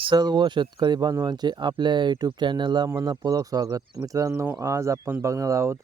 सर्व शेतकरी बांधवांचे आपल्या यूट्यूब चॅनलला मनपूर्वक स्वागत. मित्रांनो आज आपण बघणार आहोत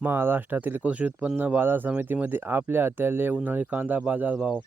महाराष्ट्रातील कृषी उत्पन्न बाजार समितीमध्ये आपल्या हाताले उन्हाळी कांदा बाजार भाव.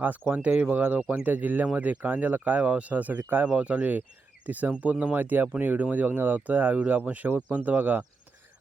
आज कोणत्या विभागात व कोणत्या जिल्ह्यामध्ये कांद्याला काय भाव सरासरी काय भाव चालू आहे ती संपूर्ण माहिती आपण व्हिडिओमध्ये बघणार आहोत. तर हा व्हिडिओ आपण शेवटपर्यंत बघा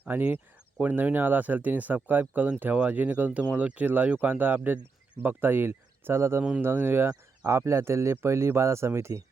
आणि कोणी नवीन आला असेल त्यांनी सबस्क्राईब करून ठेवा जेणेकरून तुम्हाला रोजचे लाईव्ह कांदा अपडेट बघता येईल. चला तर मग जाणून घेऊया आपल्या हाताले पहिली बाजार समिती.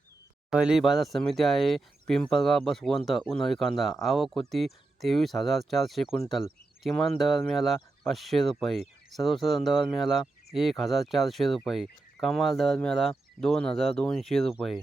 पहिली बाजार समिती आहे. पिंपळगाव बसवंत उन्हाळी कांदा आवक होती तेवीस हजार चारशे क्विंटल. किमान दर मिळाला पाचशे रुपये. सर्वसाधारण दर मिळाला एक हजार चारशे रुपये. कमाल दर मिळाला दोन हजार दोनशे रुपये.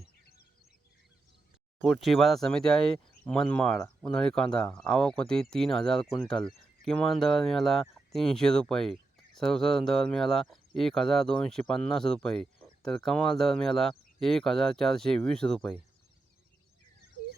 पुढची बाजार समिती आहे मनमाड उन्हाळी कांदा आवक होती तीन हजार क्विंटल. किमान दर मिळाला तीनशे रुपये. सर्वसाधारण दर मिळाला एक हजार दोनशे पन्नास रुपये. तर कमाल दर मिळाला एक हजार चारशे वीस रुपये.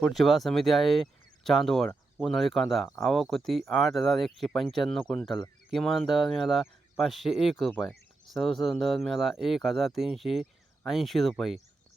पुढची बाजार समिती आहे चांदवड उन्हाळी कांदा आवक होती आठ हजार एकशे पंच्याण्णव क्विंटल. किमान दर मिळाला पाचशे एक रुपये. सर्वसाधारण दर मिळाला एक हजार तीनशे ऐंशी रुपये.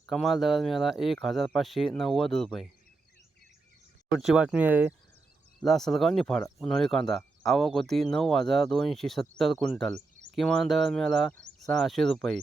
कमाल दर मिळाला एक हजार पाचशे नव्वद रुपये. पुढची बातमी आहे लासलगाव निफाड उन्हाळी कांदा आवक होती नऊ हजार दोनशे सत्तर क्विंटल. किमान दर मिळाला सहाशे रुपये.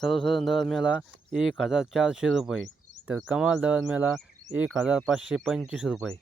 सर्वसाधारण दर मिळाला एक हजार चारशे रुपये. तर कमाल दर मिळाला एक हजार पाचशे पंचवीस रुपये.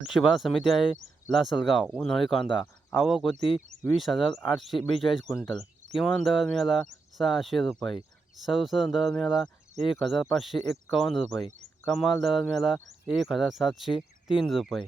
पुढची बाजार समिती आहे लासलगाव उन्हाळी कांदा. आवक होती वीस हजार आठशे बेचाळीस क्विंटल. किमान दर मिळाला सहाशे रुपये. सर्वसाधारण दर मिळाला एक हजार पाचशे एक्कावन्न रुपये. कमाल दर मिळाला एक हजार सातशे तीन रुपये.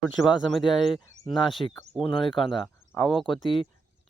पुढची बाजार समिती आहे नाशिक उन्हाळी कांदा. आवक होती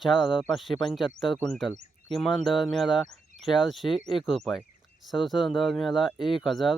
चार हजार पाचशे पंच्याहत्तर क्विंटल. किमान दर मिळाला चारशे एक रुपये. सर्वसाधारण दर मिळाला एक हजार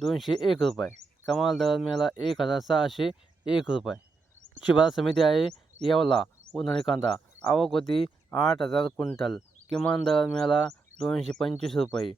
दोनशे एक रुपये. कमाल दर मिळाला एक हजार सहाशे एक रुपये. पुढची बाजार समिती आहे येवला उन्हाळी कांदा आवक होती आठ हजार क्विंटल. किमान दर मिळाला दोनशे पंचवीस रुपये.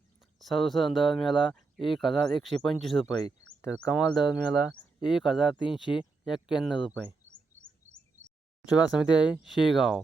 सर्वसाधारण दर मिळाला एक हजार एकशे पंचवीस रुपये. तर कमाल दर मिळाला एक हजार तीनशे एक्क्याण्णव रुपये. पुढची बाजार समिती आहे शेगाव.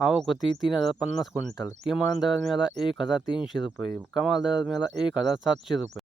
आवक होती तीन हजार पन्नास क्विंटल. किमान दर मिळाला एक हजार तीनशे रुपये. कमाल दर मिळाला एक हजार सातशे रुपये.